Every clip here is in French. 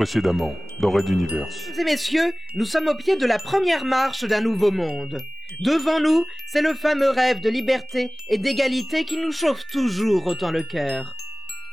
Précédemment, dans Red Universe. Mesdames et messieurs, nous sommes au pied de la première marche d'un nouveau monde. Devant nous, c'est le fameux rêve de liberté et d'égalité qui nous chauffe toujours autant le cœur.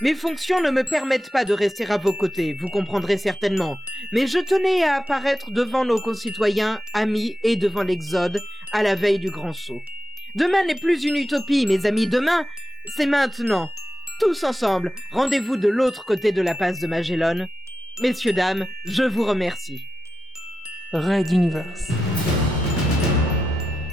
Mes fonctions ne me permettent pas de rester à vos côtés, vous comprendrez certainement, mais je tenais à apparaître devant nos concitoyens, amis et devant l'Exode, à la veille du grand saut. Demain n'est plus une utopie, mes amis, demain, c'est maintenant. Tous ensemble, rendez-vous de l'autre côté de la passe de Magellan. Messieurs, dames, je vous remercie. Red Universe.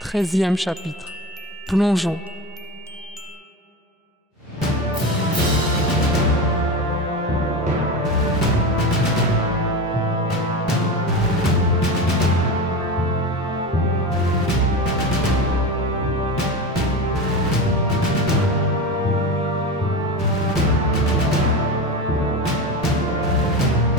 Treizième chapitre. Plongeons.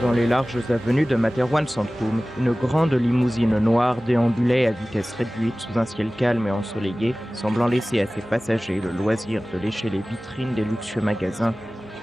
Dans les larges avenues de Materwan Centrum, une grande limousine noire déambulait à vitesse réduite sous un ciel calme et ensoleillé, semblant laisser à ses passagers le loisir de lécher les vitrines des luxueux magasins,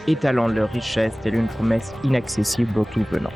étalant leur richesse telle une promesse inaccessible aux tout venants.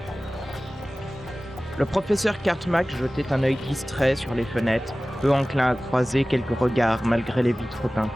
Le professeur Cartmack jetait un œil distrait sur les fenêtres, peu enclin à croiser quelques regards malgré les vitres teintées.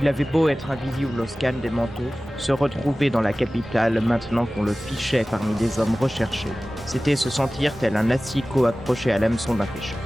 Il avait beau être invisible au scan des manteaux, se retrouver dans la capitale maintenant qu'on le fichait parmi des hommes recherchés, c'était se sentir tel un assicot accroché à l'hameçon d'un pêcheur.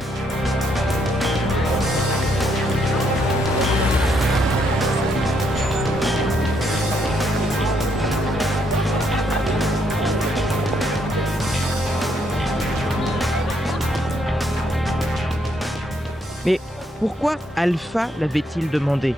Pourquoi Alpha l'avait-il demandé?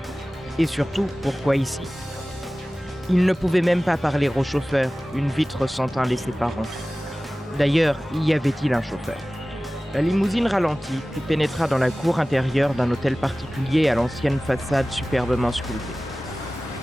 Et surtout, pourquoi ici? Il ne pouvait même pas parler au chauffeur, une vitre sentin les séparant. D'ailleurs, y avait-il un chauffeur? La limousine ralentit et pénétra dans la cour intérieure d'un hôtel particulier à l'ancienne façade superbement sculptée.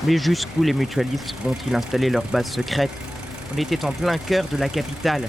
Mais jusqu'où les mutualistes vont-ils installer leur base secrète On était en plein cœur de la capitale,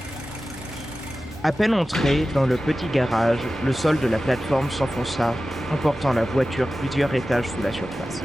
à peine entré dans le petit garage, le sol de la plateforme s'enfonça, emportant la voiture plusieurs étages sous la surface.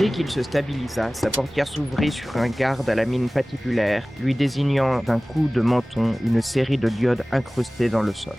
Dès qu'il se stabilisa, sa portière s'ouvrit sur un garde à la mine patibulaire, lui désignant d'un coup de menton une série de diodes incrustées dans le sol.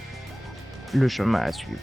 Le chemin à suivre.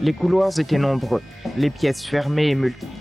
Les couloirs étaient nombreux, les pièces fermées et multiples.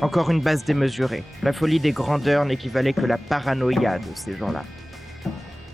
Encore une base démesurée. La folie des grandeurs n'équivalait que la paranoïa de ces gens-là.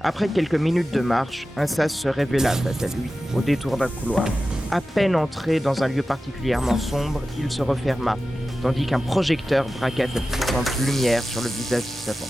Après quelques minutes de marche, un sas se révéla face à lui, au détour d'un couloir. À peine entré dans un lieu particulièrement sombre, il se referma, tandis qu'un projecteur braqua sa puissante lumière sur le visage du savant.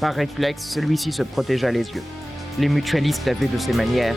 Par réflexe, celui-ci se protégea les yeux. Les mutualistes avaient de ces manières.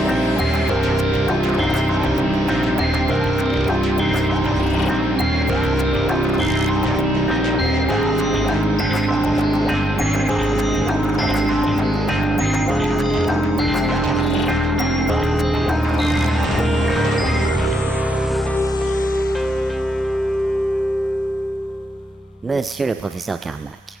Monsieur le professeur Carmack,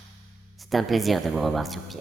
c'est un plaisir de vous revoir sur pied.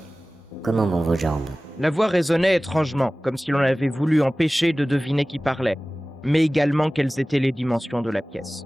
Comment vont vos jambes? La voix résonnait étrangement, comme si l'on avait voulu empêcher de deviner qui parlait, mais également quelles étaient les dimensions de la pièce.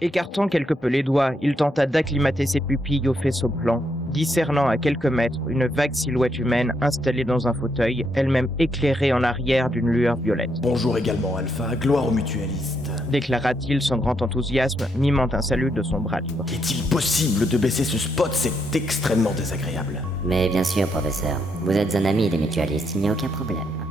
Écartant quelque peu les doigts, il tenta d'acclimater ses pupilles au faisceau blanc, discernant à quelques mètres une vague silhouette humaine installée dans un fauteuil, elle-même éclairée en arrière d'une lueur violette. Bonjour également, Alpha. Gloire aux mutualistes. Déclara-t-il sans grand enthousiasme, mimant un salut de son bras libre. Est-il possible de baisser ce spot? C'est extrêmement désagréable. Mais bien sûr, professeur, vous êtes un ami des mutualistes, il n'y a aucun problème.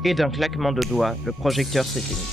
Et d'un claquement de doigts, le projecteur s'éteignit.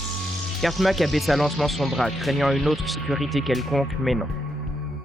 Cartmack abaissa lentement son bras, craignant une autre sécurité quelconque, mais non.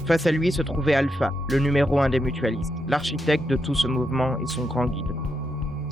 Face à lui se trouvait Alpha, le numéro un des mutualistes, l'architecte de tout ce mouvement et son grand guide.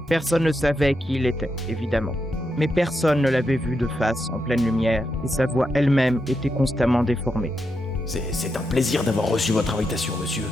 Personne ne savait qui il était, évidemment. Mais personne ne l'avait vu de face en pleine lumière, et sa voix elle-même était constamment déformée. C'est un plaisir d'avoir reçu votre invitation, monsieur.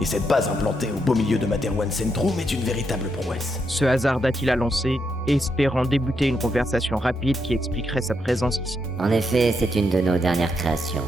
Et cette base implantée au beau milieu de Materwan Centrum est une véritable prouesse. Se hasarda-t-il à lancer, espérant débuter une conversation rapide qui expliquerait sa présence ici? En effet, c'est une de nos dernières créations.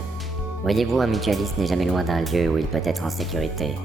Voyez-vous, un mutualiste n'est jamais loin d'un lieu où il peut être en sécurité.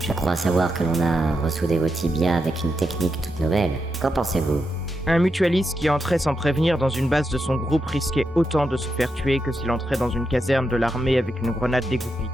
Je crois savoir que l'on a ressoudé vos tibias avec une technique toute nouvelle. Qu'en pensez-vous? Un mutualiste qui entrait sans prévenir dans une base de son groupe risquait autant de se faire tuer que s'il entrait dans une caserne de l'armée avec une grenade dégoupille.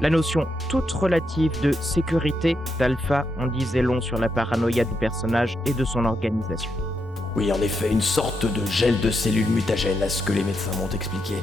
La notion toute relative de sécurité d'Alpha en disait long sur la paranoïa du personnage et de son organisation. Oui, en effet, une sorte de gel de cellules mutagènes à ce que les médecins m'ont expliqué.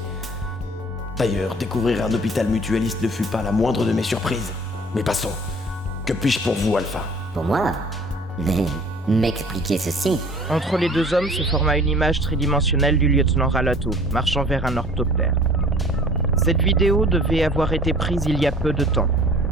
D'ailleurs, découvrir un hôpital mutualiste ne fut pas la moindre de mes surprises. Mais passons. Que puis-je pour vous, Alpha? Pour moi Mais m'expliquez ceci. Entre les deux hommes se forma une image tridimensionnelle du lieutenant Ralato, marchant vers un orthoptère. Cette vidéo devait avoir été prise il y a peu de temps.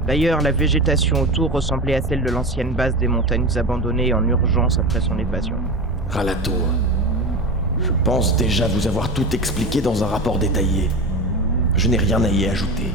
D'ailleurs, la végétation autour ressemblait à celle de l'ancienne base des montagnes abandonnées en urgence après son évasion. Ralato. Je pense déjà vous avoir tout expliqué dans un rapport détaillé. Je n'ai rien à y ajouter.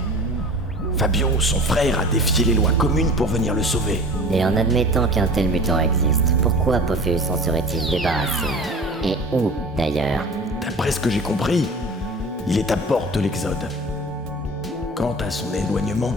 Fabio, son frère, a défié les lois communes pour venir le sauver. Et en admettant qu'un tel mutant existe, pourquoi Pophéus s'en serait-il débarrassé? Et où, d'ailleurs? D'après ce que j'ai compris, il est à bord de l'Exode. Quant à son éloignement,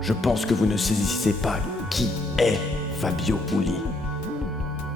je pense que vous ne saisissez pas qui est Fabio Uli.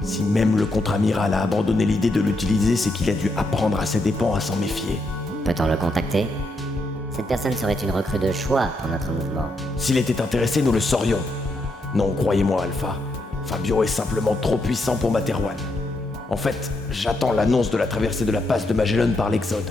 Si même le contre-amiral a abandonné l'idée de l'utiliser, c'est qu'il a dû apprendre à ses dépens à s'en méfier. Peut-on le contacter? Cette personne serait une recrue de choix pour notre mouvement. S'il était intéressé, nous le saurions. Non, croyez-moi, Alpha. Fabio est simplement trop puissant pour Materwan. En fait, j'attends l'annonce de la traversée de la passe de Magellan par l'Exode.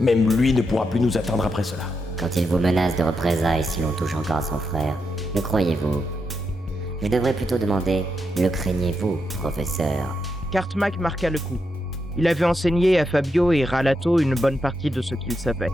Même lui ne pourra plus nous atteindre après cela. Quand il vous menace de représailles si l'on touche encore à son frère, le croyez-vous? Je devrais plutôt demander, le craignez-vous, professeur? Cartmack marqua le coup. Il avait enseigné à Fabio et Ralato une bonne partie de ce qu'il savait,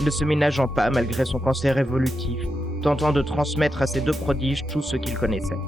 ne se ménageant pas malgré son cancer évolutif, tentant de transmettre à ces deux prodiges tout ce qu'il connaissait.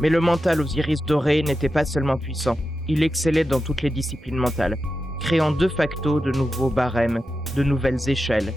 Mais le mental aux iris dorés n'était pas seulement puissant, il excellait dans toutes les disciplines mentales, créant de facto de nouveaux barèmes, de nouvelles échelles.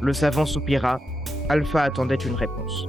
Le savant soupira, Alpha attendait une réponse.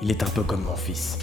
Il est un peu comme mon fils.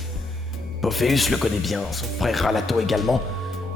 Pophéus le connaît bien, son frère Ralato également,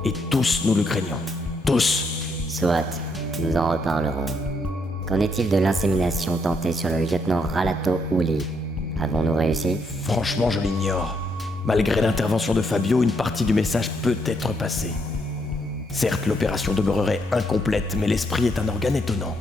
et tous nous le craignons. Tous Soit, nous en reparlerons. Qu'en est-il de l'insémination tentée sur le lieutenant Ralato Uli Avons-nous réussi? Franchement, je l'ignore. Malgré l'intervention de Fabio, une partie du message peut être passée. Certes, l'opération demeurerait incomplète, mais l'esprit est un organe étonnant.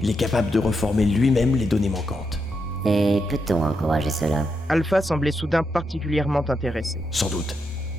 Il est capable de reformer lui-même les données manquantes. Et peut-on encourager cela? Alpha semblait soudain particulièrement intéressé. Sans doute.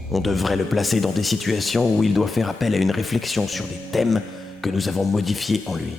On devrait le placer dans des situations où il doit faire appel à une réflexion sur des thèmes que nous avons modifiés en lui.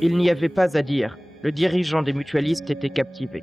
Il n'y avait pas à dire, le dirigeant des mutualistes était captivé.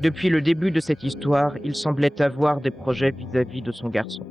Depuis le début de cette histoire, il semblait avoir des projets vis-à-vis de son garçon.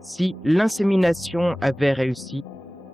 Si l'insémination avait réussi,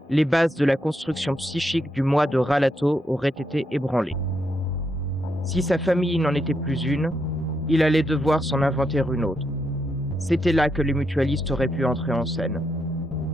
les bases de la construction psychique du moi de Ralato auraient été ébranlées. Si sa famille n'en était plus une, il allait devoir s'en inventer une autre. C'était là que les mutualistes auraient pu entrer en scène.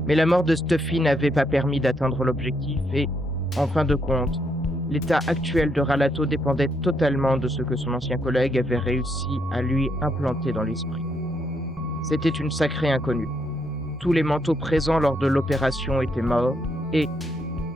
Mais la mort de Stuffy n'avait pas permis d'atteindre l'objectif et, en fin de compte, l'état actuel de Ralato dépendait totalement de ce que son ancien collègue avait réussi à lui implanter dans l'esprit. C'était une sacrée inconnue. Tous les manteaux présents lors de l'opération étaient morts et,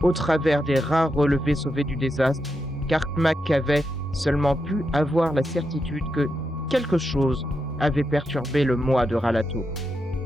au travers des rares relevés sauvés du désastre, Cartmack avait seulement pu avoir la certitude que quelque chose avait perturbé le moi de Ralato.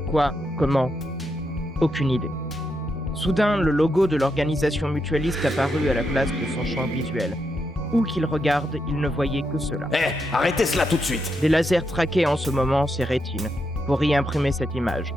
Quoi Comment? Aucune idée. Soudain, le logo de l'organisation mutualiste apparut à la place de son champ visuel. Où qu'il regarde, il ne voyait que cela. Eh, arrêtez cela tout de suite Des lasers traquaient en ce moment ses rétines pour y imprimer cette image.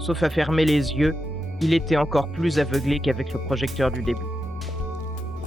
Sauf à fermer les yeux, il était encore plus aveuglé qu'avec le projecteur du début.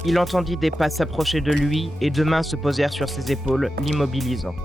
Il entendit des pas s'approcher de lui et deux mains se posèrent sur ses épaules, l'immobilisant.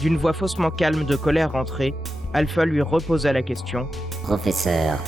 D'une voix faussement calme de colère rentrée, Alpha lui reposa la question. Professeur,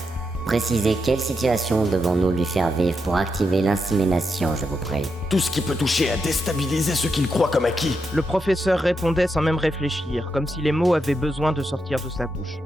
précisez quelle situation devons-nous lui faire vivre pour activer l'insémination, je vous prie Tout ce qui peut toucher à déstabiliser ce qu'il croit comme acquis. Le professeur répondait sans même réfléchir, comme si les mots avaient besoin de sortir de sa bouche.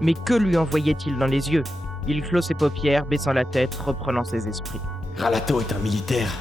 Mais que lui envoyait-il dans les yeux? Il clôt ses paupières, baissant la tête, reprenant ses esprits. Ralato est un militaire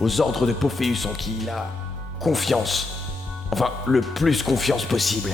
aux ordres de Pophéus en qui il a confiance. Enfin, le plus confiance possible.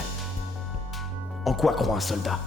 En quoi croit un soldat?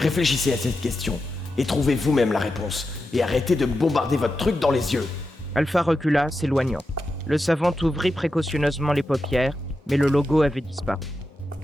Réfléchissez à cette question et trouvez vous-même la réponse. Et arrêtez de bombarder votre truc dans les yeux. Alpha recula, s'éloignant. Le savant ouvrit précautionneusement les paupières, mais le logo avait disparu.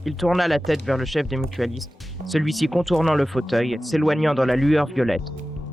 Il tourna la tête vers le chef des mutualistes, celui-ci contournant le fauteuil, s'éloignant dans la lueur violette.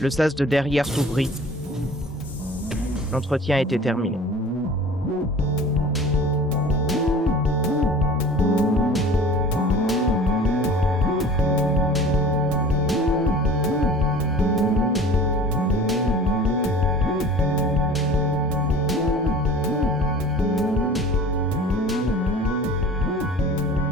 Le sas de derrière s'ouvrit. L'entretien était terminé.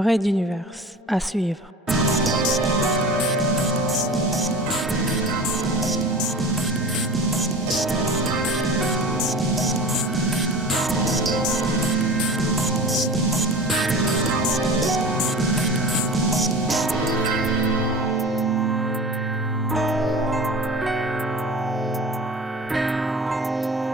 Raid d'univers. À suivre.